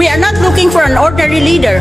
We are not looking for an ordinary leader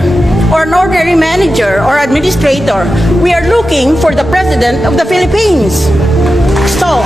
or an ordinary manager or administrator. We are looking for the President of the Philippines. So,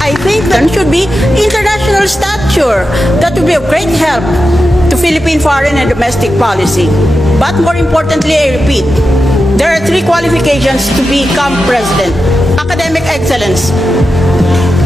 I think that should be international stature. That would be of great help to Philippine foreign and domestic policy. But more importantly, I repeat, there are three qualifications to become president. Academic excellence.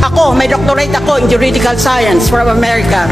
Ako, may doctorate ako in juridical science from America.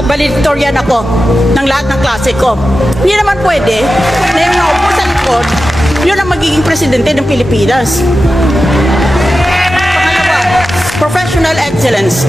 Valedictorian ako ng lahat ng klase ko. Hindi naman pwede na yung naupo sa likod, yun ang magiging presidente ng Pilipinas. Pangalawa, professional excellence.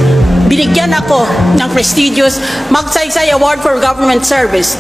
Binigyan ako ng prestigious Magsaysay Award for Government Service.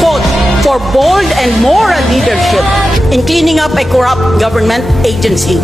Quote, for bold and moral leadership in cleaning up a corrupt government agency.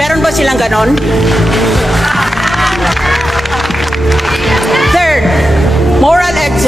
Meron ba silang ganon?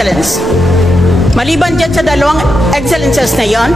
Excellence. Maliban dyan sa dalawang excellences na yon,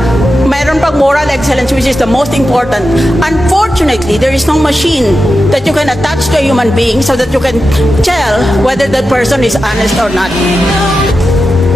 mayroon pang moral excellence which is the most important. Unfortunately, there is no machine that you can attach to a human being so that you can tell whether that person is honest or not.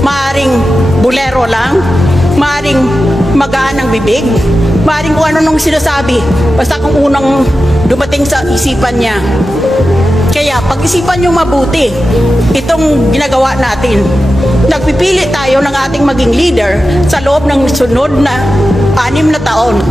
Maaring bulero lang, maaring magaan ang bibig, maaring kung ano nung sinasabi, basta kung unang dumating sa isipan niya. Kaya pag-isipan nyo mabuti itong ginagawa natin. Nagpipili tayo ng ating maging leader sa loob ng sunod na anim na taon.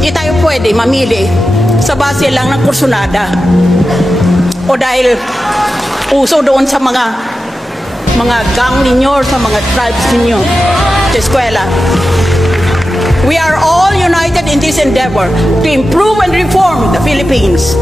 Hindi tayo pwede mamili sa base lang ng kursunada. O dahil uso doon sa mga mga gang ninyo sa mga tribes ninyo sa eskwela. We are all united in this endeavor to improve and reform the Philippines.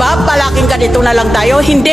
Iba, palaking ganito na lang tayo. Hindi.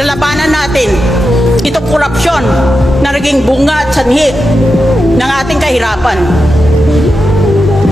Lalabanan natin itong korupsyon na naging bunga at sanhi ng ating kahirapan.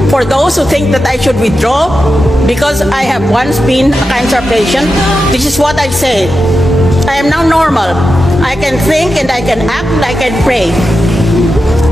For those who think that I should withdraw because I have once been a cancer patient, this is what I say. I am now normal. I can think and I can act and I can pray.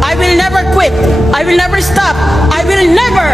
I will never quit. I will never stop. I will never